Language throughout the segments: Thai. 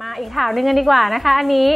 มาอีกข่าวหนึงกันดีกว่านะคะ อันนี้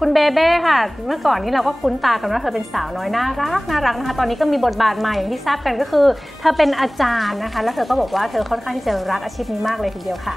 คุณเบเบ้ค่ะ เมื่อก่อนนี้เราก็คุ้นตากันว่าเธอเป็นสาวน้อยน่ารักน่ารักนะคะ ตอนนี้ก็มีบทบาทใหม่อย่างที่ทราบกันก็คือ เธอเป็นอาจารย์นะคะ แล้วเธอก็บอกว่าเธอค่อนข้างที่จะรักอาชีพนี้มากเลยทีเดียวค่ะ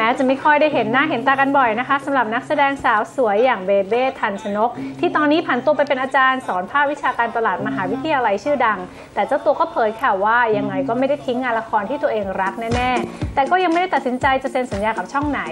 แม้จะไม่ค่อยได้เห็นหน้าเห็นตากันบ่อยนะคะสำหรับนักแสดงสาวสวยอย่างเบเบ้ทันชนก ที่ตอนนี้ผันตัวไปเป็นอาจารย์สอนภาควิชาการตลาดมหาวิทยาลัยชื่อดัง แต่เจ้าตัวก็เผยค่ะว่ายังไงก็ไม่ได้ทิ้งงานละครที่ตัวเองรักแน่ๆ แต่ก็ยังไม่ได้ตัดสินใจจะเซ็นสัญญากับช่องไหน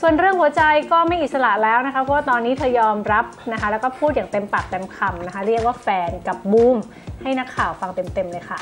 ส่วนเรื่องหัวใจก็ไม่อิสระแล้วนะคะเพราะว่าตอนนี้เธอยอมรับนะคะ แล้วก็พูดอย่างเต็มปากเต็มคำนะคะ เรียกว่าแฟนกับบูมให้นักข่าวฟังเต็มๆเลยค่ะ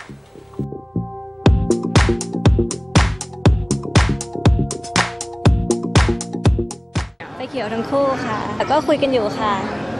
ขียวทั้งคู่ค่ะแต่ก็คุยกันอยู่ค่ะ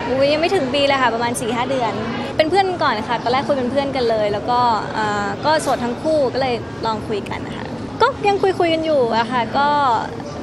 อุ๊ยยังไม่ถึงปีเลยค่ะประมาณ4-5 เดือน เป็นเพื่อนก่อนค่ะตอนแรกคุยเป็นเพื่อนกันเลย แล้วก็เอ่อก็โสดทั้งคู่ก็เลยลองคุยกันนะคะก็ยังคุยคุยๆกันอยู่อะค่ะก็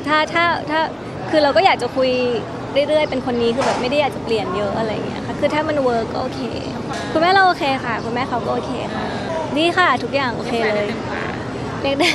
ถ้าถ้าถ้าคือเราก็อยากจะคุยเรื่อยๆ เป็นคนนี้คือแบบไม่ได้อยากจะเปลี่ยนเยอะอะไรอย่างเงี้ยค่ะคือถ้ามัน work ก็โอเค คุณแม่เราโอเคค่ะ คุณแม่เขาก็โอเคค่ะดีค่ะทุกอย่างโอเคเลยเรียกได้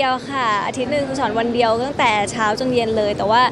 ดียวค่ะ อาทิตย์หนึ่งสอนวันเดียวตั้งแต่เช้าจนเย็นเลย แต่ว่า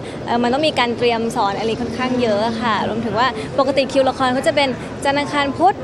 มันต้องมีการเตรียมสอนอะไรค่อนข้างเยอะค่ะ รวมถึงว่าปกติคิวละครเขาจะเป็นจันทร์อังคารพุธ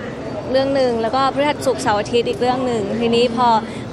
เรื่องหนึ่งแล้วก็พฤหัสศุกร์เสาร์อาทิตย์อีกเรื่องหนึ่งทีนี้พอ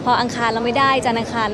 พออังคารเราไม่ได้จันทร์อังคาร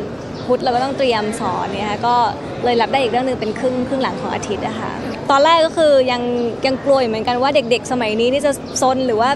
พุธเราก็ต้องเตรียมสอนเนี่ยค่ะก็เลยรับได้อีกเรื่องหนึ่งเป็นครึ่งครึ่งหลังของอาทิตย์อะค่ะตอนแรกก็คือยังยังกลัวอยู่เหมือนกันว่าเด็ก ๆ สมัยนี้นี่จะซนหรือว่า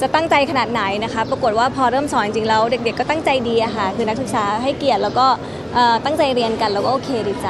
จะตั้งใจขนาดไหนนะคะปรากฏว่าพอเริ่มสอนจริงๆแล้วเด็ก ๆ ก็ตั้งใจดีอะค่ะคือนักศึกษาให้เกียรติแล้วก็เอ่อตั้งใจเรียนกันแล้วก็โอเคดีใจ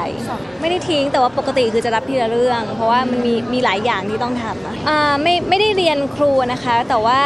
ไม่ได้ทิ้งแต่ว่าปกติคือจะรับทีละเรื่อง เพราะว่ามันมีมีหลายอย่างที่ต้องทำอะอ่าไม่ไม่ได้เรียนครูนะคะ แต่ว่า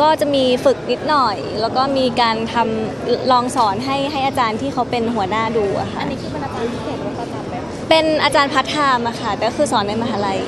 ก็จะมีฝึกนิดหน่อย แล้วก็มีการทำลองสอนให้ให้อาจารย์ที่เขาเป็นหัวหน้าดูอะค่ะอันนี้คือเป็นอาจารย์พิเศษหรือว่าประจำแบบเป็นอาจารย์พัฒไทม์อะค่ะแต่ก็คือสอนในมหาลัย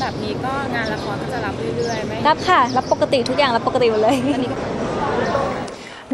แต่แบบนี้ก็งานละครก็จะรับเรื่อยๆไหมรับค่ะ รับปกติทุกอย่างรับปกติหมดเลย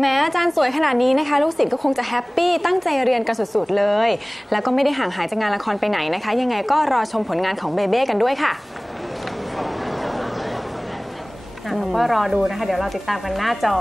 แหมอาจารย์สวยขนาดนี้นะคะ ลูกศิษย์ก็คงจะแฮปปี้ตั้งใจเรียนกันสุดๆเลย แล้วก็ไม่ได้ห่างหายจากงานละครไปไหนนะคะ ยังไงก็รอชมผลงานของเบเบ้กันด้วยค่ะอะเราก็รอดูนะคะ เดี๋ยวเราติดตามกันหน้าจอ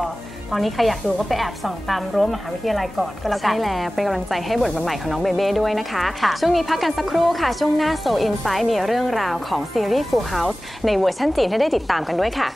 ตอนนี้ใครอยากดูก็ไปแอบส่องตามรั้วมหาวิทยาลัยก่อนก็แล้วกันใช่แล้ว เป็นกำลังใจให้บทบาทใหม่ของน้องเบเบ้ด้วยนะคะค่ะช่วงนี้พักกันสักครู่ค่ะ ช่วงหน้า Show Inside มีเรื่องราวของซีรีส์ Full House ในเวอร์ชันจีนให้ได้ติดตามกันด้วยค่ะ